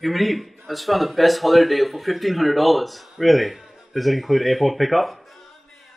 Hey I just found the best holiday deal for $1,500. Really? Does it include airport pickup?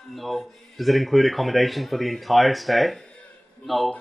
No, Does it include accommodation for the entire stay? no,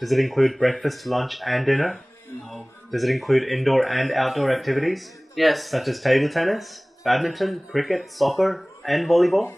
Does it include breakfast, lunch, and dinner? no. Does it include indoor and outdoor activities, Yes, such as table tennis, badminton, cricket, soccer, and volleyball?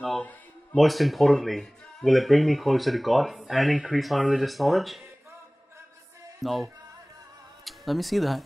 no, Most importantly, will it bring me closer to God and increase my religious knowledge? no. Let me see that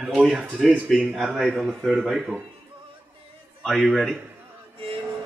And all you have to do is be in Adelaide on the 3rd of April. Are you ready?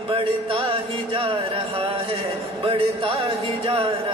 बढ़ता ही जा रहा है बढ़ता ही जा रहा है